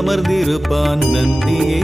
அமர்ந்திருப்பான் நந்தியே.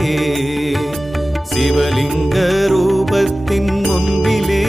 சிவலிங்க ரூபத்தின் முன்பிலே.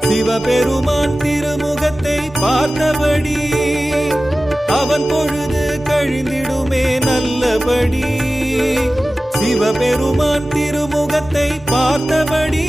சிவபெருமான் திருமுகத்தை பார்த்தபடி அவன் பொழுது கழிந்திடுமே நல்லபடி. சிவபெருமான் திருமுகத்தை பார்த்தபடி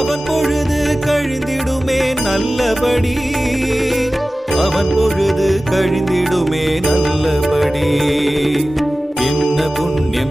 அவன் பொழுது கழிந்திடுமே நல்லபடி. அவன் பொழுது கழிந்து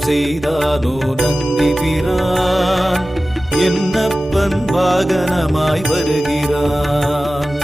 செய்தானோ நந்தி பிரான்? என்னப்பன் வாகனமாய் வருகிறான்?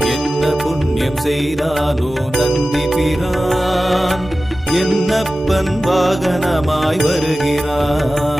என்ன புண்ணியம் செய்தானோ நந்தி பிரான்? என்னப்பன் வாகனமாய் வருகிறான்?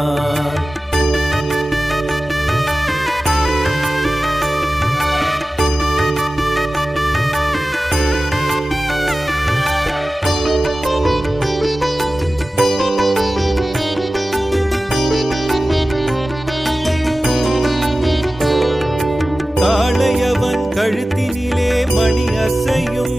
கழுத்தினிலே மணி அசையும்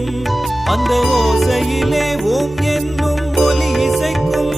அந்த ஓசையிலே ஓம் என்னும் ஒலி இசைக்கும்.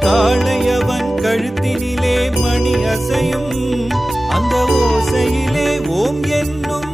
தாழையவன் கழுத்தினிலே மணி அசையும் அந்த ஓசையிலே ஓம் என்னும்